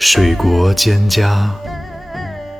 水国蒹葭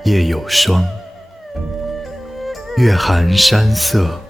夜有霜，月寒山色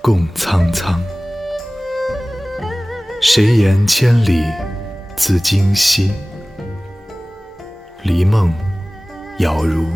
共苍苍。谁言千里自今夕？离梦遥如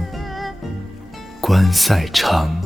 关塞长。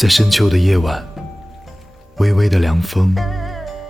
在深秋的夜晚，微微的凉风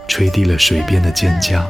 吹低了水边的蒹葭，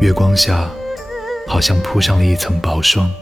月光下好像铺上了一层薄霜。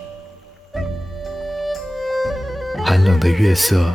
寒冷的月色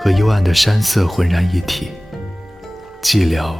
和幽暗的山色浑然一体，寂寥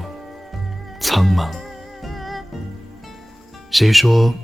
苍茫。谁说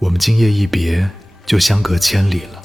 我们今夜一别就相隔千里了？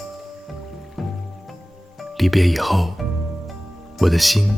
离别以后，我的心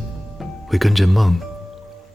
会跟着梦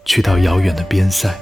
去到遥远的边塞。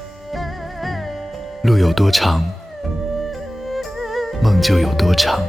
路有多长，梦就有多长。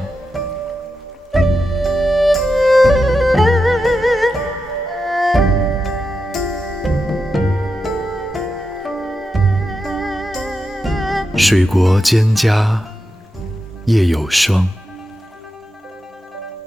水国蒹葭夜有霜，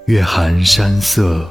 月寒山色。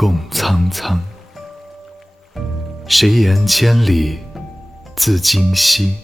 共苍苍，谁言千里自今夕？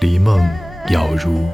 离梦杳如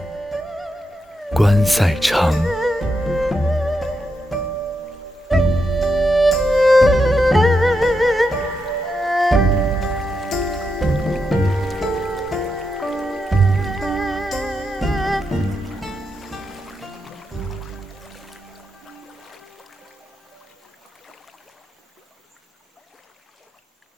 关塞长。